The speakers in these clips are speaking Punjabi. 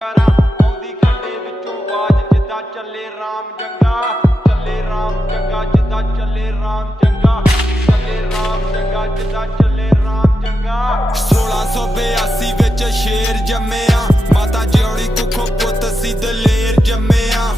ਕਰਾਂ, ਆਉਂਦੀ ਖੰਡੇ ਵਿੱਚੋਂ ਆਵਾਜ਼ ਜਿੱਦਾਂ ਚੱਲੇ ਰਾਮ ਜੰਗਾ, ਚੱਲੇ ਰਾਮ ਜੰਗਾ ਜਿੱਦਾਂ ਚੱਲੇ ਰਾਮ ਜੰਗਾ, ਚੱਲੇ ਰਾਮ ਜੰਗਾ ਜਿੱਦਾਂ ਚੱਲੇ ਰਾਮ ਜੰਗਾ। 1682 ਵਿੱਚ ਸ਼ੇਰ ਜੰਮਿਆ, ਮਾਤਾ ਜਿਉਣੀ ਕੁੱਖੋਂ ਪੁੱਤ ਸੀ ਦਲੇਰ ਜੰਮਿਆ।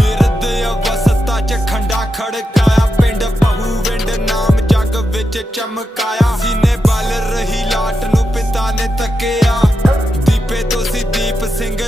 ਬਿਰਦ ਅਵਸਥਾ ਚ ਖੰਡਾ ਖੜਕਾਇਆ, ਪਿੰਡ ਬਹੂ ਵਿੰਡ ਨਾਮ ਜੱਗ ਵਿੱਚ ਚਮਕਾਇਆ। ਸੀਨੇ ਬਲ ਰਹੀ ਲਾਟ ਨੂੰ ਪਿਤਾ ਨੇ ਤੱਕਿਆ।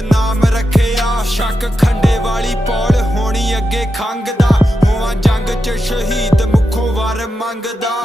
ਨਾਮ ਰੱਖਿਆ, ਸ਼ੱਕ ਖੰਡੇ ਵਾਲੀ ਪੌਲ ਹੋਣੀ ਅੱਗੇ ਖੰਗਦਾ। ਹੋਵਾਂ ਜੰਗ ਚ ਸ਼ਹੀਦ ਮੁੱਖੋਂ ਵਾਰ ਮੰਗਦਾ।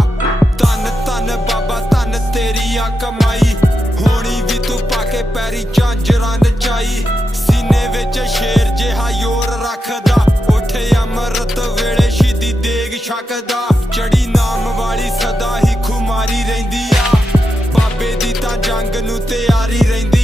ਧੰਨ ਧੰਨ ਬਾਬਾ, ਧੰਨ ਤੇਰੀ ਆ ਕਮਾਈ। ਹੋਣੀ ਵੀ ਤੂੰ ਪਾ ਕੇ ਪੈਰੀ ਝਾਂਜਰਾਂ ਨਚਾਈ ਸੀਨੇ ਵਿੱਚ ਸ਼ੇਰ ਜਿਹਾ ਯੋਰ ਰੱਖਦਾ। ਉੱਠੇ ਅਮਰਤ ਵੇਲੇ ਸ਼ੀਦੀ ਦੇਗ ਛਕਦਾ। ਚੜੀ ਨਾਮ ਵਾਲੀ ਸਦਾ ਹੀ ਖੁਮਾਰੀ ਰਹਿੰਦੀ ਆ। ਬਾਬੇ ਦੀ ਤਾਂ ਜੰਗ ਨੂੰ ਤਿਆਰੀ ਰਹਿੰਦੀ